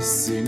See.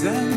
Sen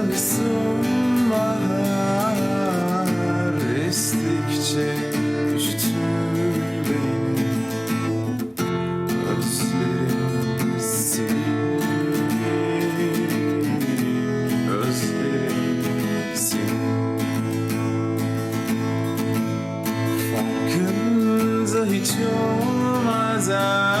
hiç olmadan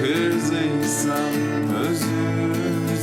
Kırdıysam özür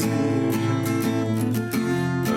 dilerim.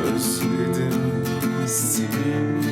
Özledim seni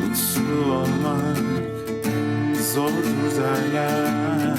mutlu olmak zordur derler.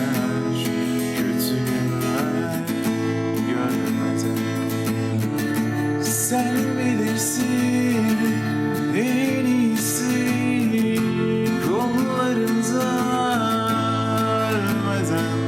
Kötü günler görmeden sen bilirsin en iyisi kollarımıza ölmeden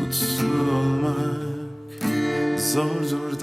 mutlu olmak zordur